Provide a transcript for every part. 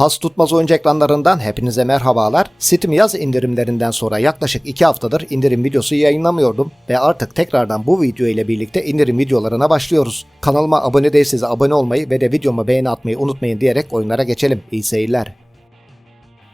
Pas tutmaz oyuncu ekranlarından hepinize merhabalar. Steam yaz indirimlerinden sonra yaklaşık 2 haftadır indirim videosu yayınlamıyordum ve artık tekrardan bu video ile birlikte indirim videolarına başlıyoruz. Kanalıma abone değilseniz abone olmayı ve de videoma beğeni atmayı unutmayın diyerek oyunlara geçelim. İyi seyirler.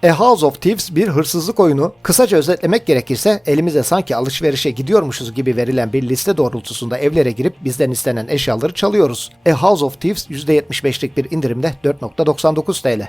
A House of Thieves bir hırsızlık oyunu. Kısaca özetlemek gerekirse elimize sanki alışverişe gidiyormuşuz gibi verilen bir liste doğrultusunda evlere girip bizden istenen eşyaları çalıyoruz. A House of Thieves %75'lik bir indirimde 4.99 TL.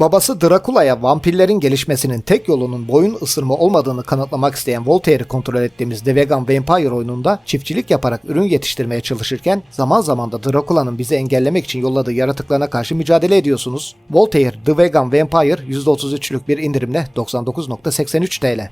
Babası Drakula'ya vampirlerin gelişmesinin tek yolunun boyun ısırma olmadığını kanıtlamak isteyen Voltaire'i kontrol ettiğimiz The Vegan Vampire oyununda çiftçilik yaparak ürün yetiştirmeye çalışırken zaman zaman da Drakula'nın bizi engellemek için yolladığı yaratıklarına karşı mücadele ediyorsunuz. Voltaire The Vegan Vampire %33'lük bir indirimle 99.83 TL.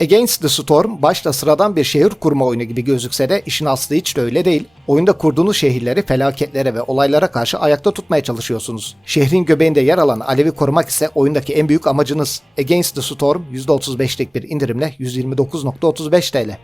Against the Storm başta sıradan bir şehir kurma oyunu gibi gözükse de işin aslı hiç de öyle değil. Oyunda kurduğunuz şehirleri felaketlere ve olaylara karşı ayakta tutmaya çalışıyorsunuz. Şehrin göbeğinde yer alan alevi korumak ise oyundaki en büyük amacınız. Against the Storm %35'lik bir indirimle 129.35 TL.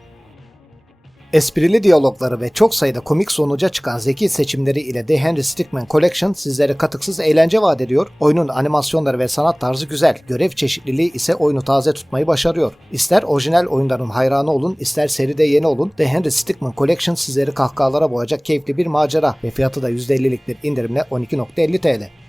Esprili diyalogları ve çok sayıda komik sonuca çıkan zeki seçimleri ile The Henry Stickmin Collection sizlere katıksız eğlence vaat ediyor. Oyunun animasyonları ve sanat tarzı güzel, görev çeşitliliği ise oyunu taze tutmayı başarıyor. İster orijinal oyunların hayranı olun, ister seride yeni olun, The Henry Stickmin Collection sizleri kahkahalara boğacak keyifli bir macera ve fiyatı da %50'lik bir indirimle 12.50 TL.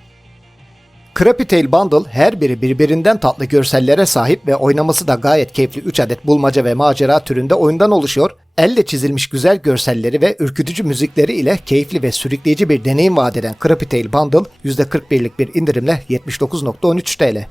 Crappy Tail Bundle her biri birbirinden tatlı görsellere sahip ve oynaması da gayet keyifli 3 adet bulmaca ve macera türünde oyundan oluşuyor. Elle çizilmiş güzel görselleri ve ürkütücü müzikleri ile keyifli ve sürükleyici bir deneyim vaat eden Crappy Tail Bundle %41'lik bir indirimle 79.13 TL.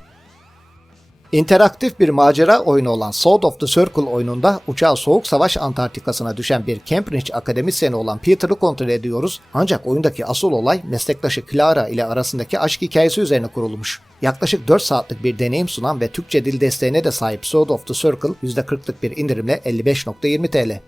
İnteraktif bir macera oyunu olan Sword of the Circle oyununda uçağı Soğuk Savaş Antarktikası'na düşen bir Cambridge akademisyeni olan Peter'ı kontrol ediyoruz. Ancak oyundaki asıl olay meslektaşı Clara ile arasındaki aşk hikayesi üzerine kurulmuş. Yaklaşık 4 saatlik bir deneyim sunan ve Türkçe dil desteğine de sahip Sword of the Circle %40'lık bir indirimle 55.20 TL.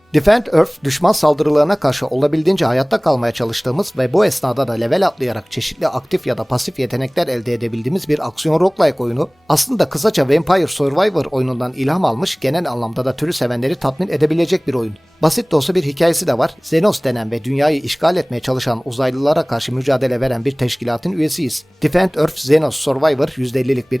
Defend Earth, düşman saldırılarına karşı olabildiğince hayatta kalmaya çalıştığımız ve bu esnada da level atlayarak çeşitli aktif ya da pasif yetenekler elde edebildiğimiz bir aksiyon roguelike oyunu. Aslında kısaca Vampire Survivor oyunundan ilham almış, genel anlamda da türü sevenleri tatmin edebilecek bir oyun. Basit de olsa bir hikayesi de var. Xenos denen ve dünyayı işgal etmeye çalışan uzaylılara karşı mücadele veren bir teşkilatın üyesiyiz. Defend Earth Xenos Survivor %50'lik bir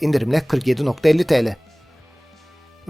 indirimle 47.50 TL.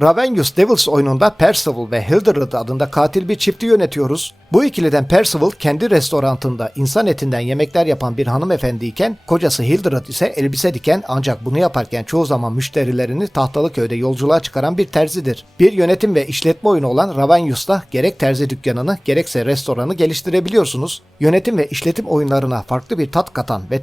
Ravenius Devils oyununda Percival ve Hildred adında katil bir çifti yönetiyoruz. Bu ikiliden Percival kendi restorantında insan etinden yemekler yapan bir hanımefendiyken kocası Hildred ise elbise diken ancak bunu yaparken çoğu zaman müşterilerini tahtalı köyde yolculuğa çıkaran bir terzidir. Bir yönetim ve işletme oyunu olan Ravenius'ta gerek terzi dükkanını gerekse restoranı geliştirebiliyorsunuz. Yönetim ve işletim oyunlarına farklı bir tat katan ve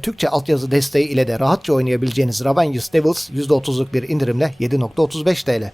Türkçe altyazı desteği ile de rahatça oynayabileceğiniz Ravenius Devils %30'luk bir indirimle 7.35 TL.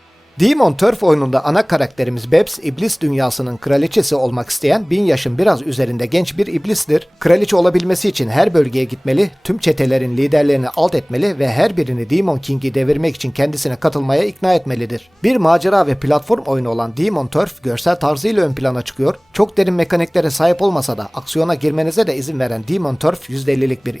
Demon Turf oyununda ana karakterimiz Babs, iblis dünyasının kraliçesi olmak isteyen bin yaşın biraz üzerinde genç bir iblistir. Kraliçe olabilmesi için her bölgeye gitmeli, tüm çetelerin liderlerini alt etmeli ve her birini Demon King'i devirmek için kendisine katılmaya ikna etmelidir. Bir macera ve platform oyunu olan Demon Turf görsel tarzıyla ön plana çıkıyor. Çok derin mekaniklere sahip olmasa da aksiyona girmenize de izin veren Demon Turf %50'lik bir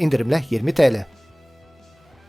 indirimle 20 TL.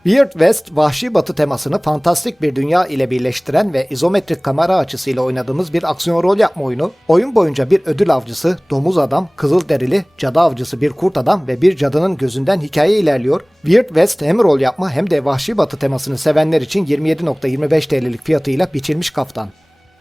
Weird West, vahşi batı temasını fantastik bir dünya ile birleştiren ve izometrik kamera açısıyla oynadığımız bir aksiyon rol yapma oyunu. Oyun boyunca bir ödül avcısı, domuz adam, kızıl derili, cadı avcısı bir kurt adam ve bir cadının gözünden hikaye ilerliyor. Weird West hem rol yapma hem de vahşi batı temasını sevenler için 27.25 TL'lik fiyatıyla biçilmiş kaftan.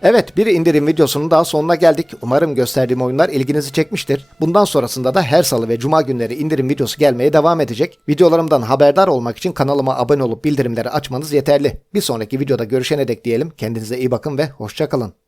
Evet bir indirim videosunun daha sonuna geldik. Umarım gösterdiğim oyunlar ilginizi çekmiştir. Bundan sonrasında da her salı ve cuma günleri indirim videosu gelmeye devam edecek. Videolarımdan haberdar olmak için kanalıma abone olup bildirimleri açmanız yeterli. Bir sonraki videoda görüşene dek diyelim. Kendinize iyi bakın ve hoşçakalın.